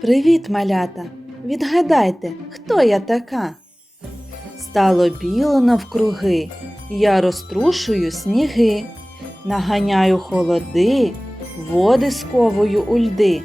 Привіт, малята! Відгадайте, хто я така? Стало біло навкруги, я розтрушую сніги, наганяю холоди, води сковую у льди.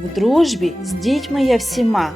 В дружбі з дітьми я всіма.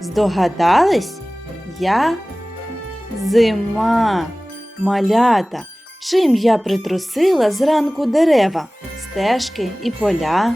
Здогадались? Я зима, малята. Чим я притрусила зранку дерева, стежки і поля?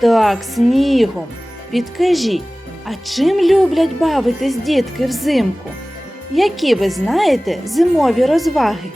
Так, снігом. Підкажіть, а чим люблять бавитись дітки взимку? Які ви знаєте зимові розваги?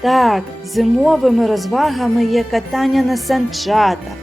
Так, зимовими розвагами є катання на санчатах,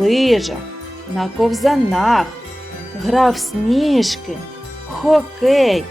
лижах, на ковзанах, гра в сніжки, хокей,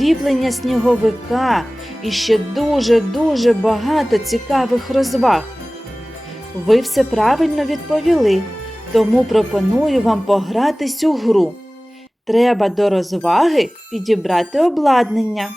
ліплення сніговика і ще дуже-дуже багато цікавих розваг. Ви все правильно відповіли, тому пропоную вам погратись у гру. Треба до розваги підібрати обладнання.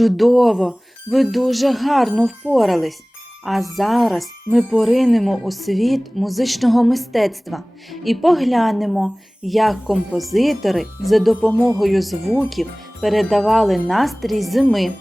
Чудово! Ви дуже гарно впорались. А зараз ми поринемо у світ музичного мистецтва і поглянемо, як композитори за допомогою звуків передавали настрій зими.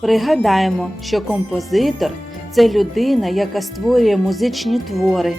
Пригадаємо, що композитор це людина, яка створює музичні твори.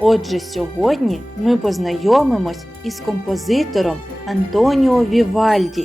Отже, сьогодні ми познайомимось із композитором Антоніо Вівальді,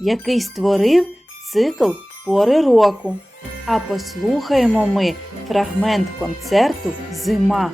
який створив цикл пори року. А послухаємо ми фрагмент концерту Зима.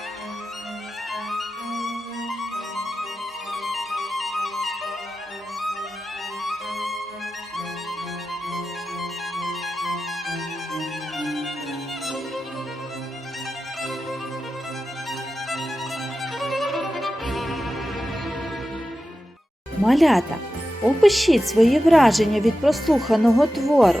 Малята, опишіть свої враження від прослуханого твору.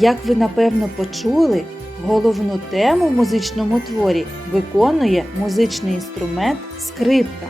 Як ви напевно почули, головну тему в музичному творі виконує музичний інструмент скрипка.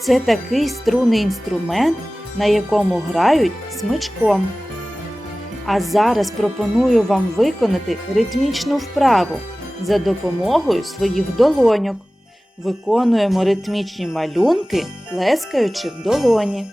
Це такий струнний інструмент, на якому грають смичком. А зараз пропоную вам виконати ритмічну вправу за допомогою своїх долоньок. Виконуємо ритмічні малюнки, плескаючи в долоні.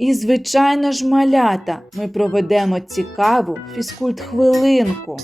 І, звичайно ж, малята, ми проведемо цікаву фізкульт-хвилинку.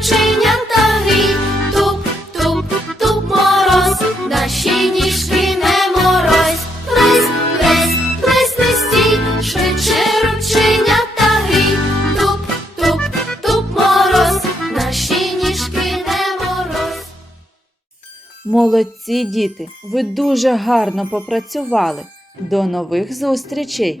Молодці діти! Ви дуже гарно попрацювали. До нових зустрічей!